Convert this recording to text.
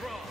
draw.